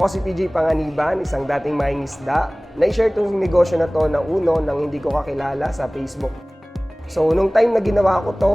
Ako si PJ Panganiban, isang dating mangingisda. Na-share itong negosyo na to na uno nang hindi ko kakilala sa Facebook. So, nung time na ginawa ko to,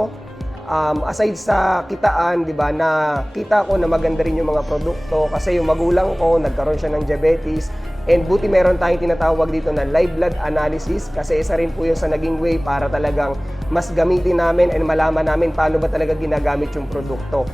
um, aside sa kitaan, di ba, na kita ko na maganda rin yung mga produkto kasi yung magulang ko, nagkaroon siya ng diabetes, and buti meron tayong tinatawag dito na live blood analysis kasi isa rin po yun sa naging way para talagang mas gamitin namin and malaman namin paano ba talaga ginagamit yung produkto.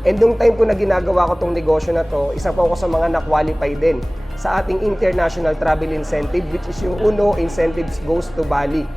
And nung time ko na ginagawa ko tong negosyo na to, isa po ako sa mga na-qualify din sa ating International Travel Incentive which is yung UNO Incentives Goes to Bali.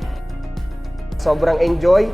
Sobrang enjoy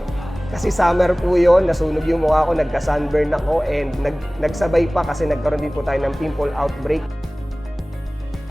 kasi summer po yon nasunog yung mukha ko, nagka-sunburn ako and nag, nagsabay pa kasi nagkaroon din po tayo ng pimple outbreak.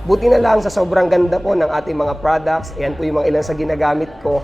Buti na lang sa sobrang ganda po ng ating mga products, ayan po yung mga ilan sa ginagamit ko,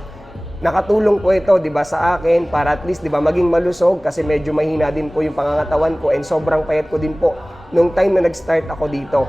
nakatulong po ito, 'di ba, sa akin para at least 'di ba maging malusog kasi medyo mahina din po yung pangangatawan ko and sobrang payat ko din po nung time na nag-start ako dito.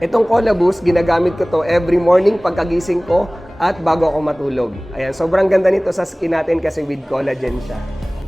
Itong Cola Boost, ginagamit ko to every morning pagkagising ko at bago ako matulog. Ayan, sobrang ganda nito sa skin natin kasi with collagen siya.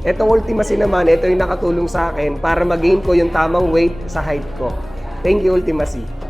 Itong Ultimacy naman, ito yung nakatulong sa akin para mag-gain ko yung tamang weight sa height ko. Thank you, Ultimacy.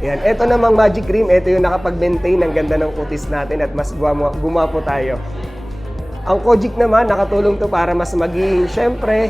Ayan, ito namang Magic Cream, ito yung nakapag-maintain ng ganda ng kutis natin at mas gumapo, gumapo tayo. Ang Kojic naman, nakatulong to para mas maging, syempre,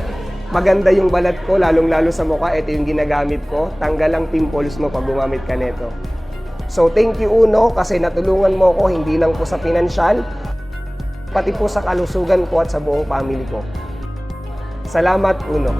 maganda yung balat ko, lalong-lalo sa mukha. Ito yung ginagamit ko. Tanggal ang pimples mo pag gumamit ka nito. So, thank you Uno kasi natulungan mo ko hindi lang po sa pinansyal, pati po sa kalusugan ko at sa buong family ko. Salamat Uno.